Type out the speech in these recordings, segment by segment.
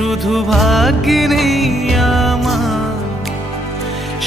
শুধু ভাগ্যে নেই আমার।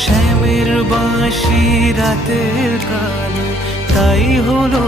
শ্যামের বাঁশি রাতের কালে, তাই হলো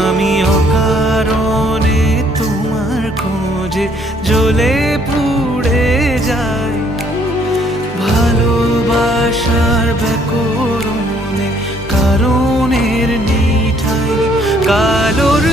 আমি অকারণে তোমার খোঁজে জ্বলে পুড়ে যাই। ভালোবাসার ব্যাকরণে কারণের নিঠাই, কালোর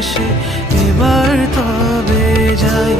এসে এবার তবে যাই।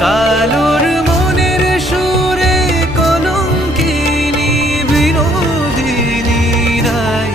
কালোর মনের সুরে কলঙ্কিনী বিনোদিনী রায়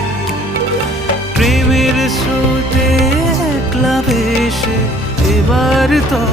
প্রেমের স্রোতে ক্লাবে এসে এবার তো